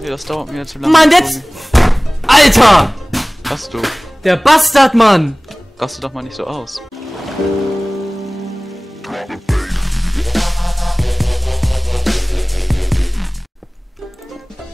Nee, das dauert mir zu lange. Mann, jetzt! Alter! Hast du. Der Bastard, Mann! Raste doch mal nicht so aus.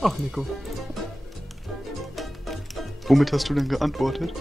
Ach, Nico. Womit hast du denn geantwortet?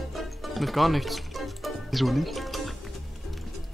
Mit gar nichts. Wieso nicht?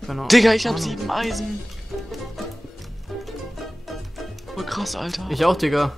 Keine Digga, ich hab Ahnung. sieben Eisen. Voll krass, Alter. Ich auch, Digga.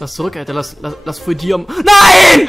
Lass zurück, Alter. Lass, lass, lass für dir. Nein!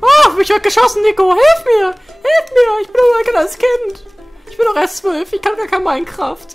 oh, mich wird geschossen, Nico. Hilf mir! Hilf mir! Ich bin doch ein kleines Kind. Ich bin doch erst zwölf. Ich kann gar kein Minecraft.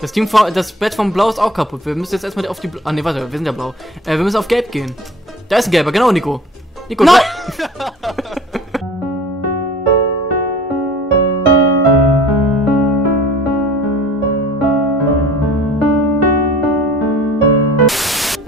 Das Ding, vor- das Bett vom Blau ist auch kaputt. Wir müssen jetzt erstmal auf die. Bl ah, ne, warte, wir sind ja blau. Äh, wir müssen auf Gelb gehen. Da ist ein Gelber, genau, Nico. Nico, Nein!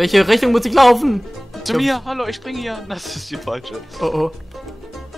Welche Richtung muss ich laufen? Zu mir, hallo, ich springe hier. Das ist die falsche. Oh oh.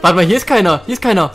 Warte mal, hier ist keiner. Hier ist keiner.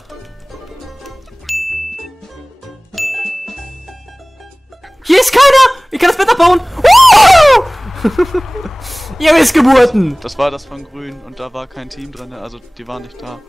Hier ist keiner! Ich kann das Bett abbauen. Uh! Ihr Missgeburten! Das war das von Grün und da war kein Team drin, also die waren nicht da.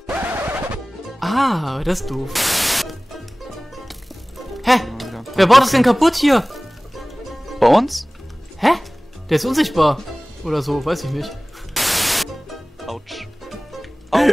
Ah, das ist doof. Hä? Ja, Wer baut das denn kaputt hier? Bei uns? Hä? Der ist unsichtbar. Oder so, weiß ich nicht. Autsch. Au.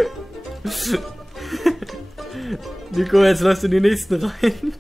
Nico, jetzt läufst du in die nächsten rein.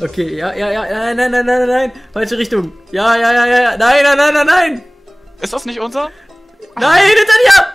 Okay, ja, ja, ja, nein, nein, nein, nein, nein, falsche Richtung. Ja, ja, ja, ja, ja, nein, nein, nein, nein, nein, Ist das nicht unser? nein, hinter dir,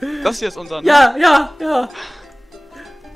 Nico! Das hier ist unser, ne? Ja, ja, ja.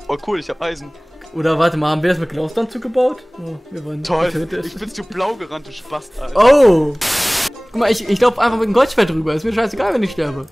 Oh cool, ich hab Eisen. Oder warte mal, haben wir das mit Klausanzug gebaut? Oh, wir waren Toll. getötet. Ich bin zu blau gerannt, du Spast, Alter. Oh! Guck mal, ich, ich glaube einfach mit dem Goldschwert drüber. Ist mir scheißegal, wenn ich sterbe.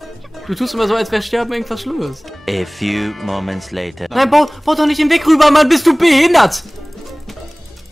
Du tust immer so, als wäre Sterben irgendwas Schlimmes. A few moments later. Nein, bau, bau doch nicht den Weg rüber, Mann, bist du behindert?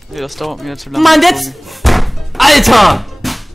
Nee, das dauert mir zu lange. Mann, jetzt! Alter!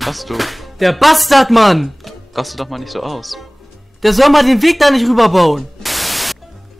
Hast du. Der Bastard, Mann! Raste doch mal nicht so aus. Der soll mal den Weg da nicht rüberbauen.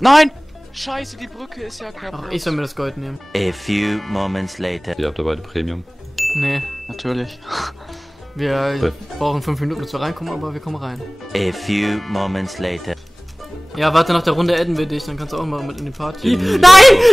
Nein! Scheiße, die Brücke ist ja kaputt. Ach, ich soll mir das Gold nehmen. A few moments later. Ihr habt ja beide Premium. Nee. Natürlich. Wir Okay. brauchen fünf Minuten, bis wir reinkommen, aber wir kommen rein. A few moments later. Ja, warte, nach der Runde adden wir dich, dann kannst du auch mal mit in die Party. Ja. Nein!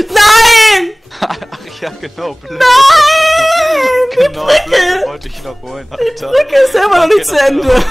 Nein! Ach ja, genau. Blöd. Nein! Genau, Blöcke wollte ich noch holen, Alter. Brücke ist ja immer noch nicht zu Ende.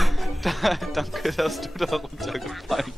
Danke, dass du da runtergefallen bist.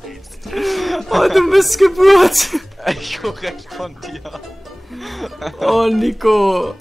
Oh, du Missgeburt. Echt korrekt von dir. Oh, Nico.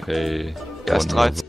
Okay. Er ist Oh, 13.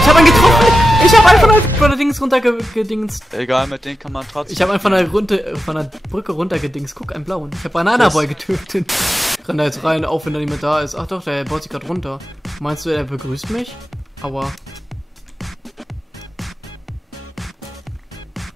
Ich habe einen getroffen. Ich habe einfach von der, von der Dings runtergedingst. Egal, mit denen kann man trotzdem. Ich habe einen von der, runter, von der Brücke runtergedingst. Guck, einen blauen. Ich habe Banana Boy getötet. Renn da jetzt rein, auch wenn da niemand da ist. Ach doch, der baut sich gerade runter. Meinst du, er begrüßt mich? Aua.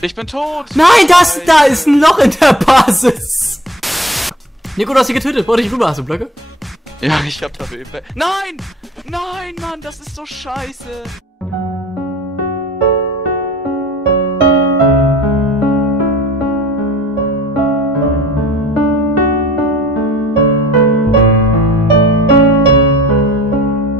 Ich bin tot! Nein, das da ist ein Loch in der Basis. Nico, du hast sie getötet. Bau dich rüber. Hast du Blöcke? Ja, ich hab da. Nein! Nein, Mann, das ist so scheiße!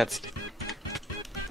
Jetzt.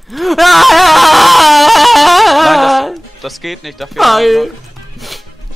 Nein, das, das geht nicht, dafür. Nein.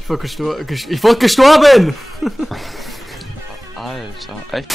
Ich wurde gestor ges ich wurde gestorben. Alter, echt.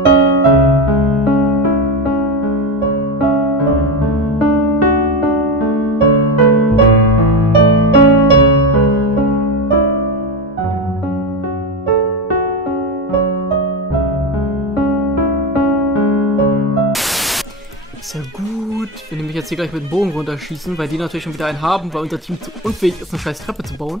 Hier gleich mit dem Bogen runterschießen, weil die natürlich schon wieder einen haben, weil unser Team zu unfähig ist, eine scheiß Treppe zu bauen.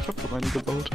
Ich hab doch eine gebaut.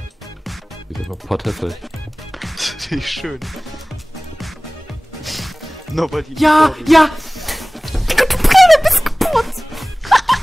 Die sind noch porteffelig. Die ist schön. Nobody. Ja, ja. Nico, du Brille bist geputzt.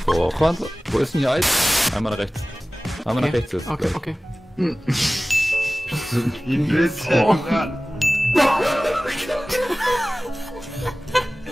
Wo, Franz, wo ist denn hier Eis? Einmal nach rechts. Einmal nach Okay, rechts jetzt. okay, okay.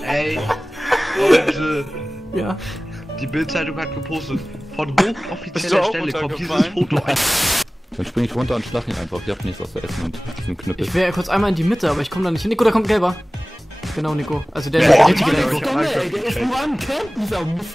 Ey, Leute, Ja. Die Bildzeitung hat gepostet. Von hochoffizieller Stelle kommt dieses? Foto ein. Dann spring ich runter und schlag ihn einfach. Ich hab nichts außer Essen und diesen Knüppel. Ich wäre kurz einmal in die Mitte, aber ich komme da nicht hin. Nico, da kommt ein gelber. Genau, Nico. Also der, der richtige Mann, Nico. der ist nur am Camp, dieser Mist.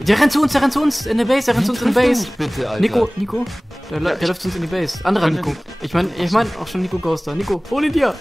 Der rennt zu uns, der rennt zu uns in der Base, der rennt zu uns in die Base. Bitte, Alter. Nico, Nico, der, lä- der läuft zu uns in die Base. Anderer Nico. Ich meine, ich meine auch schon Nico Ghoster. Nico, hol ihn dir.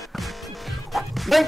Nein!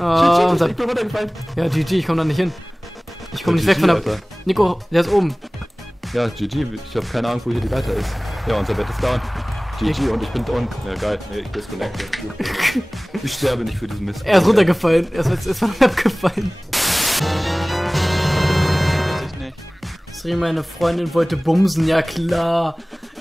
Ah, shit, unser- ich bin runtergefallen. Ja, GG, ich komme da nicht hin. Ich komme nicht Ja, weg von der... Alter. Nico, der ist oben. Ja, GG, ich habe keine Ahnung, wo hier die Leiter ist. Ja, unser Bett ist down. GG und ich bin down. Ja, geil. Nee, ich disconnecte. Ich sterbe nicht für diesen Mist. Er ist runtergefallen. Er ist, ist von der Map gefallen. Weiß ich nicht. Sorry, meine Freundin wollte bumsen. Ja, klar.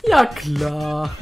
Ja, klar.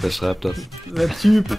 Wer schreibt das? Der Typ.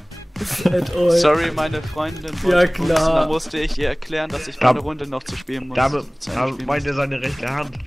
At all. Sorry, meine Freundin Ja, wollte klar. bumsen, Da musste ich ihr erklären, dass ich Da- meine Runde noch zu spielen muss. Damit, Ende damit spielen meint muss. er seine rechte Hand.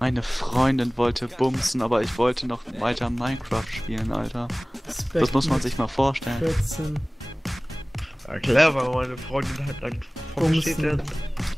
Meine Freundin wollte bumsen, aber ich wollte noch weiter Minecraft spielen, Alter. Das muss man sich mal vorstellen. 14. Ja, clever, meine Freundin hat dann. Denn?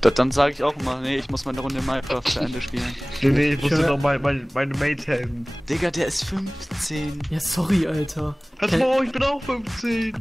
Da, dann sage ich auch immer, nee, ich muss meine Runde Minecraft zu Ende spielen. Nee, nee, ich musste Schöne- noch mein, mein, meine Mates helfen. Digga, der ist 15. Ja, sorry, Alter. Äh, Maul, ich bin auch 15.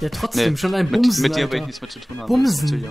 Ja, trotzdem, schon ein mit, Bumsen, mit dir Alter. will ich nichts mehr zu tun haben. Bumsen.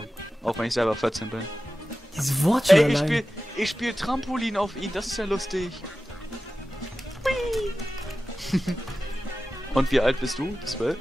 Auch wenn ich selber 14 bin. Dieses Wort schon Ey, ich allein. spiel, ich spiel Trampolin auf ihn, das ist ja lustig. Und wie alt bist du? 12?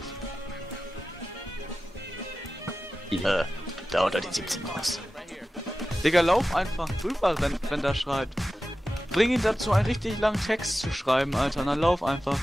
Äh, da unter die 17 raus. Digga, lauf einfach drüber, wenn, wenn der schreibt. Bring ihn dazu, einen richtig langen Text zu schreiben, Alter. Und dann lauf einfach.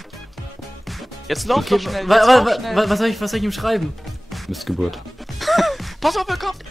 Jetzt lauf Okay, doch schnell, wa jetzt wa lauf wa schnell. wa was, soll ich, was soll ich ihm schreiben? Missgeburt. Pass auf, er kommt!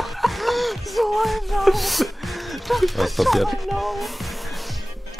Was passiert?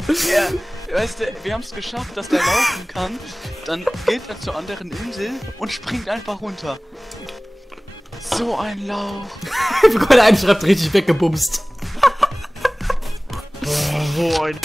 Ja, weißt du, wir haben es geschafft, dass der laufen kann. Dann geht er zur anderen Insel und springt einfach runter. So ein Lauf. Ich bekomme einen schreibt richtig weggebumst. So ein.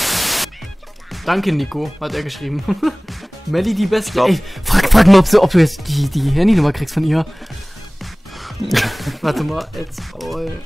Danke, Nico, hat er geschrieben. Melly die Beste. glaub- Ey, frag, frag mal, ob du, ob du jetzt die, die Handynummer kriegst von ihr. Warte mal, it's all.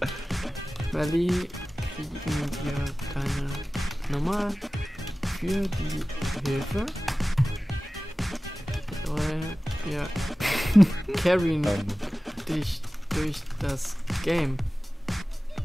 Melly, kriegen wir deine Nummer für die Hilfe? Wir carryen Ähm, dich durch das Game.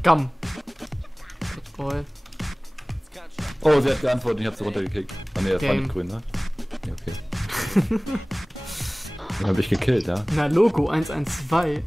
Gum. It's all. oh, sie hat geantwortet, ich hab sie runtergekickt. Ah ne, das war Game. nicht grün, ne? Ja, okay. Den hab ich gekillt, ja? Na, Logo 112.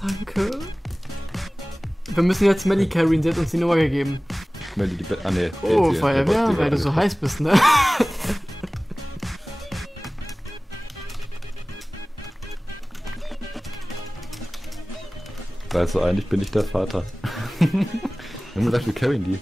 Danke. Wir müssen jetzt Melly carryen, sie hat uns die Nummer gegeben. Melde die Be Ah ne. Oh, Feuerwehr, weil du so heiß bist, ne? Weißt du, eigentlich bin ich der Vater. wir haben gesagt, wir carryen die.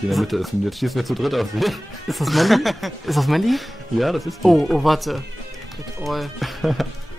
Die in der Mitte ist. Und jetzt schießen wir zu dritt auf sie. Ist das Melly? Ist das Melly? Ja, das ist die. Oh, oh, warte.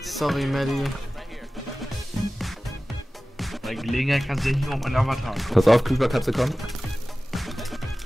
Sorry, Melly. Bei Gelegenheit kannst du nicht nur um einen Avatar gucken. Pass auf, Creeper-Katze kommt.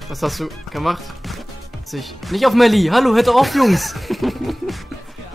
Was hast du gemacht? Sich. Nicht auf Melly! Hallo, hört doch auf, Jungs!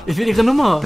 Ich will ihre Nummer!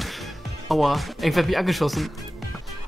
Aua, irgendwer hat mich angeschossen.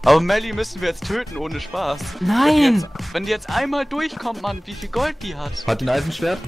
Aber Melly müssen wir jetzt töten, ohne Spaß. Wenn die Nein! jetzt, wenn die jetzt einmal durchkommt, Mann, wie viel Gold die hat. Hat die ein Eisenschwert?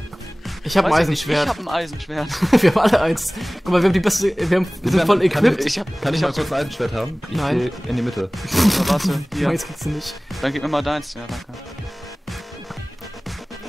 Ich hab ein ich Eisenschwert. Ich hab ein Eisenschwert. Wir haben alle eins. Guck mal, wir haben die beste. Wir, haben, wir sind voll kann equipped. Ich hab, Kann ich ich mal hab kurz ein Eisenschwert haben? Ich Nein. geh in die Mitte. so, warte, hier. Meins kriegst du nicht. Dann gib mir mal deins. Ja, danke.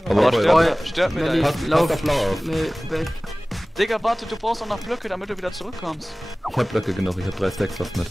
Aber, Aber aber stört, stört mir deins. Passt, lauf. passt auf. Nee, weg. Digga, warte, du brauchst auch noch Blöcke, damit du wieder zurückkommst. Ich hab Blöcke genug, ich hab drei Stacks was mit.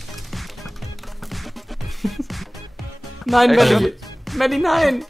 Nein, Melly! Melly, nein!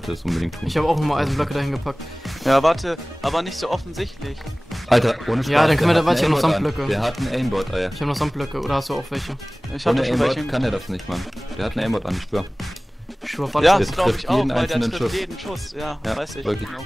Das ist unbedingt tun. Ich habe auch nochmal Eisenblöcke dahin gepackt. Ja, warte, aber nicht so offensichtlich. Alter, ohne Spaß. Ja, dann können wir da hat weiter ein noch Sandblöcke. an. Der hat ein Aimbot, Alter. Ich habe noch Sandblöcke. Oder hast du auch welche? Ich hab Ohne Aimbot welche. kann er das nicht, Mann. Der hat ein Aimbot an, ich schwör. Ich schwör, warte. Ja, das glaube trifft ich auch, jeden weil der einzelnen trifft Schuss. jeden Schuss. Ja, Ja, weiß ich. wirklich. Genau.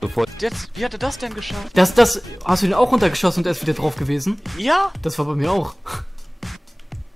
Sofort. Jetzt, wie hat er das denn geschafft? Das, das, hast du den auch runtergeschossen und er ist wieder drauf gewesen? Ja! Das war bei mir auch.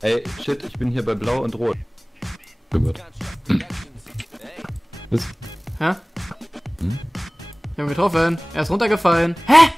Ey, shit, ich bin hier bei Blau und Rot. Gut. Bis. Hä? Hm? Wir haben getroffen. Er ist runtergefallen. Hä?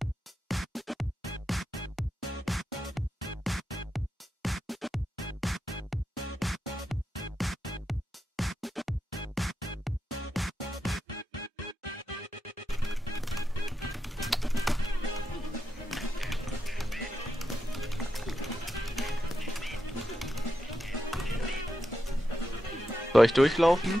Soll ich durchlaufen?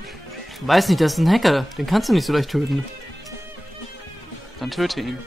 Weiß nicht, das ist ein Hacker. Den kannst du nicht so leicht töten. Dann töte ihn.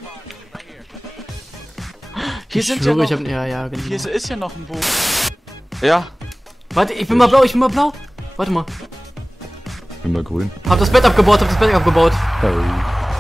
Hier ich sind schwöre, ja noch, ich hab, ja, ja, genau. Hier ist, ja noch ein Bogen. Ja, Warte, ich bin mal blau, ich bin mal blau. Warte mal. Immer grün. Hab das Bett abgebaut, hab das Bett abgebaut. Hey.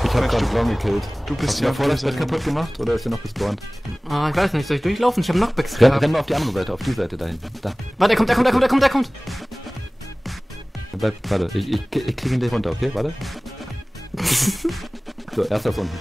Ich hab gerade blau gekillt. du bist Hast ja ja vor das. Bett kaputt gemacht oder ist er noch gespawnt? Ah, ich weiß nicht, soll ich durchlaufen? Ich hab Knockbacks Renn, gehabt. renn mal auf die andere Seite, auf die Seite da hinten. Da. Warte, er kommt, er kommt, er kommt, er kommt, er kommt. Bleib, warte, ich, ich, ich krieg ihn gleich runter, okay? Warte. so, erst aus unten.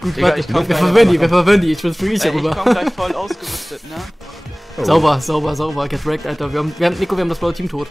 Gut, Digga, warte, ich komm wir verwirren die, wir verwirren die. Ich bin free Ey, ich rüber. komm gleich voll ausgerüstet, ne? Oh. Sauber, sauber, sauber. Get wrecked, Alter. Wir haben, wir haben, Nico, wir haben das blaue Team tot.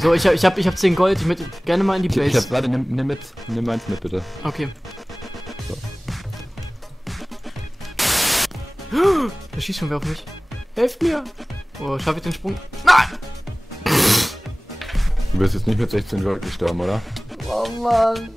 So, ich hab, ich hab, ich hab 10 Gold. Ich möchte gerne mal in die Ich, ich Base. hab, warte, nimm, nimm mit, nimm meins mit, bitte. Okay. Da schießt schon wer auf mich. Helft mir! Oh, schaffe ich den Sprung? Nein! Du wirst jetzt nicht mit 16 Gold gestorben, oder? Oh Mann.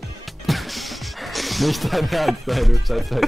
Nicht dein Ernst, nein, du Scheiße.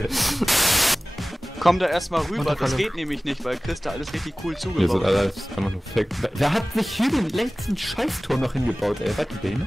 Komm da erstmal rüber, das geht nämlich nicht, weil Chris da alles richtig cool sind zugebaut hat. alles einfach nur Fake. Wer, wer hat sich hier den letzten Scheißtor noch hingebaut, ey? Was die Bene?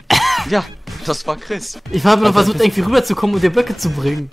Ja, das war Chris. Ich habe noch versucht, irgendwie rüberzukommen und dir Blöcke zu bringen.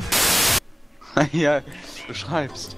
ja, du schreibst.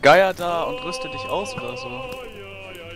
Geier da und rüste dich aus oder so.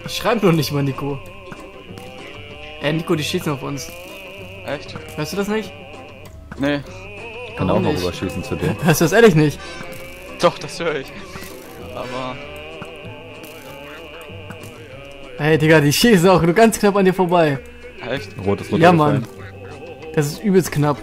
Ich schreibe noch nicht mal, Nico. Ey, Nico, die schießen auf uns. Echt? Hörst du das nicht? Nee. Kann Warum auch noch nicht? rüberschießen zu dem. Hörst du das ehrlich nicht? Doch, das höre ich. Aber. Ey, Digga, die schießen auch nur ganz knapp an dir vorbei. Echt? Rot ist Ja. Mann. Das ist übelst knapp.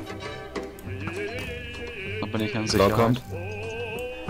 Da bin ich ganz Blau sicher. kommt.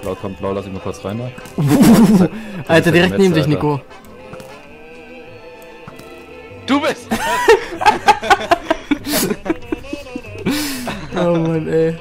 Blau kommt, blau lass ich mal kurz rein da. Alter, direkt neben dich, Alter. Nico. Du bist! Oh Mann, ey.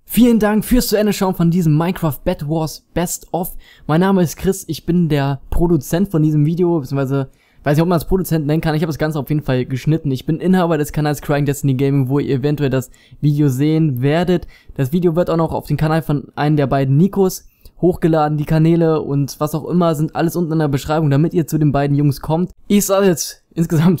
Vielen Dank fürs zu Ende schauen von diesem Minecraft Bed Wars Best of. Mein Name ist Chris, ich bin der Produzent von diesem Video, beziehungsweise weiß nicht, ob man es Produzent nennen kann. Ich habe das Ganze auf jeden Fall geschnitten. Ich bin Inhaber des Kanals Crying Destiny Gaming, wo ihr eventuell das Video sehen werdet. Das Video wird auch noch auf den Kanal von einem der beiden Nikos hochgeladen. Die Kanäle und was auch immer sind alles unten in der Beschreibung, damit ihr zu den beiden Jungs kommt. Ich saß jetzt insgesamt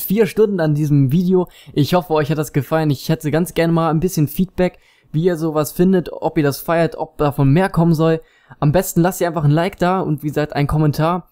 vier Stunden an diesem Video. Ich hoffe, euch hat das gefallen. Ich hätte ganz gerne mal ein bisschen Feedback, wie ihr sowas findet, ob ihr das feiert, ob davon mehr kommen soll. Am besten lasst ihr einfach ein Like da und wie gesagt einen Kommentar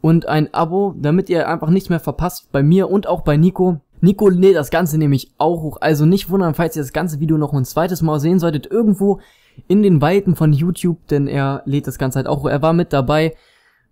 und ein Abo, damit ihr einfach nichts mehr verpasst bei mir und auch bei Nico. Nico lädt das Ganze nämlich auch hoch, also nicht wundern, falls ihr das ganze Video noch ein zweites Mal sehen solltet, irgendwo in den Weiten von YouTube, denn er lädt das Ganze halt auch hoch. Er war mit dabei,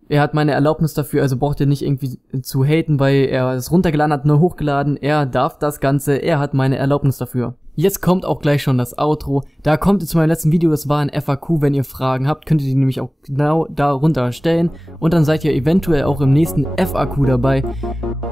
er hat meine Erlaubnis dafür, also braucht ihr nicht irgendwie zu haten, weil er es runtergeladen hat, nur hochgeladen. Er darf das Ganze, er hat meine Erlaubnis dafür. Jetzt kommt auch gleich schon das Outro. Da kommt ihr zu meinem letzten Video, das war ein FAQ. Wenn ihr Fragen habt, könnt ihr die nämlich auch genau darunter stellen. Und dann seid ihr eventuell auch im nächsten FAQ dabei.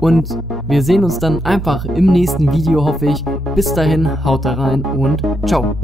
Und wir sehen uns dann einfach im nächsten Video, hoffe ich. Bis dahin, haut da rein und ciao.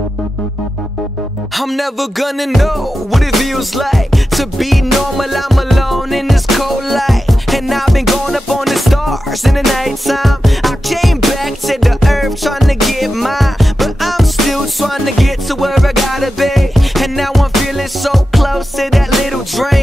I'm never gonna know what it feels like to be normal. I'm alone in this cold light, and I've been going up on the stars in the nighttime. I came back to the earth trying to get mine, but I'm still trying to get to where I gotta be. And now I'm feeling so close to that little dream.